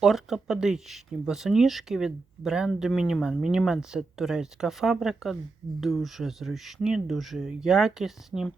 ортопедичні босоніжки від бренду Мінімен. Мінімен це турецька фабрика, дуже зручні, дуже якісні.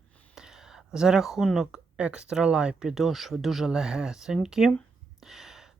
За рахунок екстра лай підошви дуже легесенькі.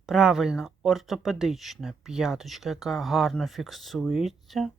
Правильна ортопедична п'яточка, яка гарно фіксується.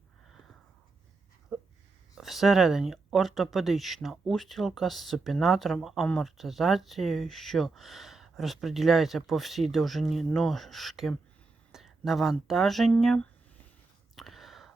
Всередині ортопедична устілка з супінатором, амортизацією, що розподіляється по всій довжині ножки навантаження.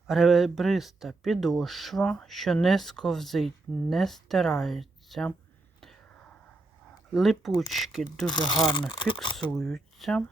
Ребриста підошва, що не сковзить, не стирається. Липучки дуже гарно фіксуються.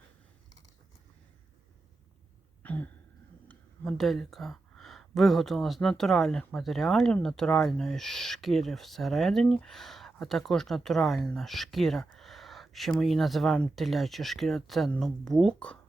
Моделька виготовлена з натуральних матеріалів, натуральної шкіри всередині, а також натуральна шкіра, що ми її називаємо теляча шкіра, це нубук.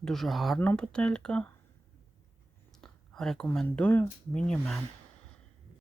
Дуже гарна моделька. Рекомендую мінімен.